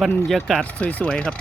บรรยากาศสวยๆครับ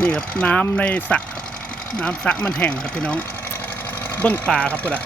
นี่ครับน้ำในสระน้ำสระมันแห้งครับพี่น้อง เบื้องป่าครับพุ่นอะ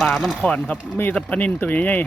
ป่ามันขอนครับ มีต่ปนินตัวใหญ่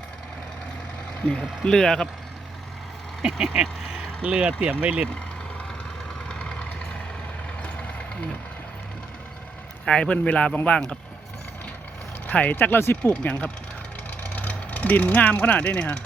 ๆนี่ครับเรือครับ เรือเตรียมไว้เล่นนี่ครับขายเพิ่นเวลาว่างๆครับไถจักเราสิปลูกอย่างครับ ดินงามขนาดนี้เนี่ยฮะ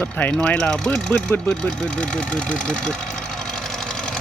รถไถน้อยเราบืดบืดบืดบืดบืดบืดบืดบืดบืดบืดบืดบืด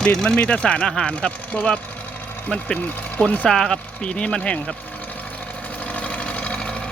ดินมันมีแต่สารอาหารครับ เพราะว่ามันเป็นปนซาครับ ปีนี้มันแห้งครับ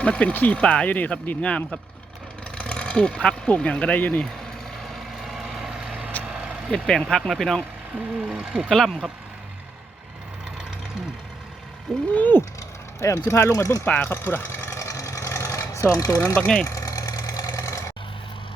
มันเป็นขี้ป่าอยู่นี่ครับ ดินงามครับปลูกพักปลูกอย่างก็ได้อยู่นี่เป็นแปลงพักนะพี่น้องปลูกกระหลำครับอู้ไอ้อ่ำสิพาลงไปเบื้องป่าครับพุทธะ สองตัวนั้นบักไง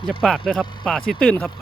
อย่าปากเลยครับ ป่าสิตื้นครับ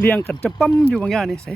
เลี้ยงกันจะปั้มอยู่บางอย่างนี่ใส่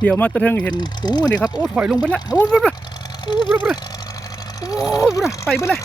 เดี๋ยวมาตะเทิงเห็นโอ้นี่ครับโอ้ถอยลงไปล้วโอ้บุระโอ้บุระบุระโอ้บุระไปไปเลย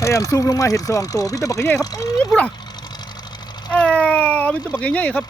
พยายามซูมลงมาเห็นสองตัววิตาบักใหญ่ครับโอ้บุระอ่าวิตาบักใหญ่ครับ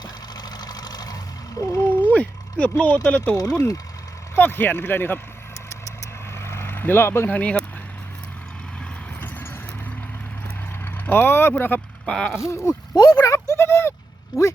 โอ้ยเกือบโลแต่ละตัวรุ่นข้อแขนพี่เลยนี่ครับ เดี๋ยวเราเบิ้งทางนี้ครับอ๋อพูดนะครับป่าเฮ้ยอุ้ยโอ้พูดนะครับอุ้ย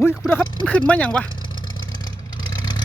อุ้ยพูดนะครับมันขึ้นมาอย่างวะ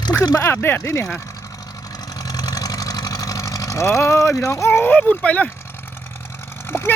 มันขึ้นมาอาบแดดได้เนี่ยฮะเอ้ยพี่น้องโอ้บุญไปเลยบักไง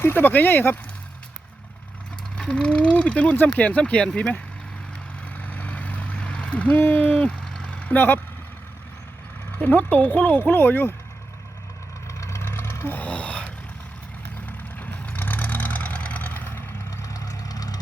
พี่ตะบักไงครับโอ้ยพี่ตะรุ่นซ้ำแขนซ้ำแขนพี่ไหมอือ หือนะครับ เห็นฮอตโตโคโลโคโลอยู่โอ้ย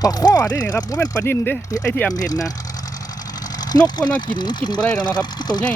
ปลาข้อได้เนี่ยครับว่าเป็นปลานินเด้ที่ไอที่แอมเห็นนะนกมันมากินกินบ่ได้แล้วนะครับ ตัวใหญ่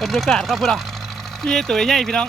บรรยากาศครับพวกเราพี่ตัวใหญ่พี่น้อง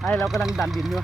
ไอเรากำลังดันดินอยู่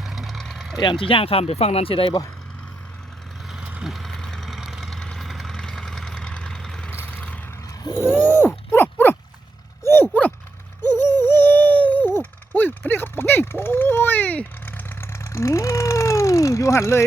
ไอแอมที่ย่างข้ามไปฝั่งนั้นสิได้บ่ โอ้ปุ๊ดปุ๊ดโอ้ปุ๊ดโอ้โหอุ้ยอันนี้ครับบักไงโอ้ยอืมอยู่หัน เลย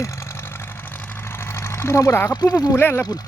ไม่ธรรมดาครับปุ๊บปุ๊บปุ๊บแล่นแล้วพุ่น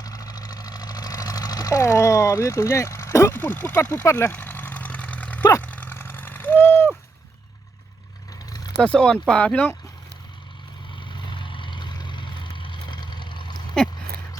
อ๋อมีตัวใหญ่พุ่นปุ๊บปัดปุ๊บปัดเลยปุ๊ดตาสะอ่อนป่าพี่น้อง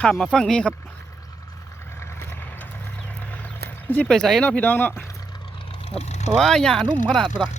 ข้ามมาฝั่งนี้ครับที่ไปใส่เนาะพี่น้องเนาะครับว่าหญ้านุ่มขนาดปะ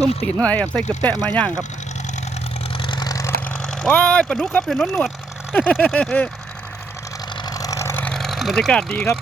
นุ่มตีนอะไรกันใส่เกือบแตะมาย่างครับ ว้ายปลาดุกครับเห็นนวลหนวดบรรยากาศดีครับ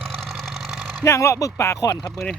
ย่างเลาะบึกป่าขอนครับมือนี้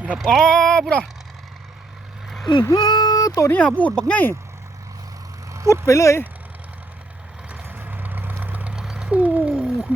นะครับอ๋อพุทธะอือฮือตัวนี้หาพูดบักไงพุดไปเลยโอ้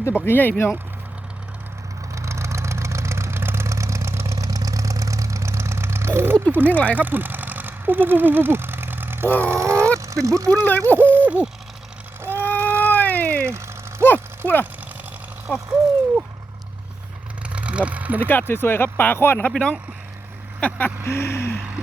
จะบักใหญ่พี่น้องโอ้ดูฝุ่นแห้งไหลายครับคุณปุ๊บปุ๊บปุ๊บปุ๊บปุ๊บ เป็นบุญบุญๆเลยโอ้โหโอ้ยโอ้พูดอะโอ้โหครับบรรยากาศสวยๆครับป่าค้อนครับพี่น้อง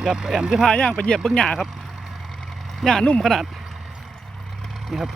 ครับแอมจะพาย่างไปเหยียบเบื้องหญ้าครับหญ้านุ่มขนาดนี่ครับ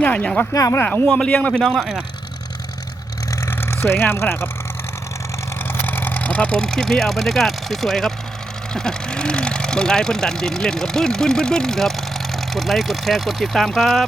หญ้าอย่างวะงามขนาดเอางัวมาเลี้ยงนะพี่น้องเนาะนี่นะสวยงามขนาดครับนะครับผมคลิปนี้เอาบรรยากาศสวยๆครับ เมืองไอ้เพิ่นดันดินเล่นกับบึ้นบึ้นบึ้นบึ้นครับ กดไลค์กดแชร์กดติดตามครับ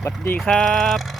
สวัสดีครับ